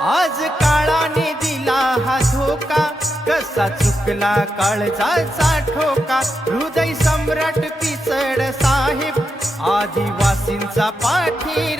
आज काळाने दिला हा धोका. कसा चुकला काळजाचा ठोका. हृदय सम्राट पिचड साहेब. आदिवासींचा पाठी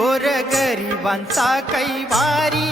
गोर गरिबांचा कैवारी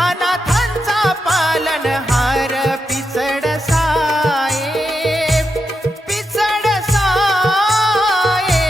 अनाथांचा पालनहार पिचड साये पिचड साये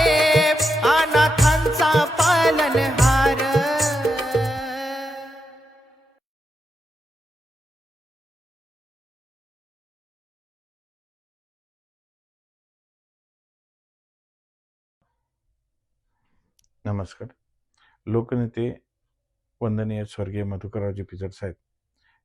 अनाथांचा पालनहार नमस्कार. लोकनेते वंदनीय स्वर्गीय मधुकररावजी पिचड साहेब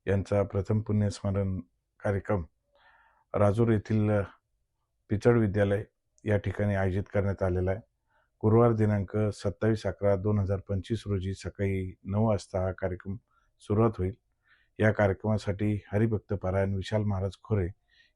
यांचा प्रथम पुण्यस्मरण कार्यक्रम राजूर येथील पिचड विद्यालय या ठिकाणी आयोजित करण्यात आलेला आहे. गुरुवार दिनांक सत्तावीस अकरा दोन हजार पंचवीस रोजी सकाळी नऊ वाजता हा कार्यक्रम सुरुवात होईल. या कार्यक्रमासाठी हरिभक्त पारायण विशाल महाराज खोरे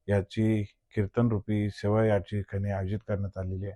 याची कीर्तनरूपी सेवा या ठिकाणी आयोजित करण्यात आलेली आहे.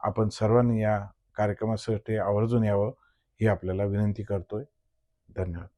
आपण सर्वांनी या कार्यक्रमासाठी आवर्जून यावं. ही आपल्याला विनंती करतोय. धन्यवाद.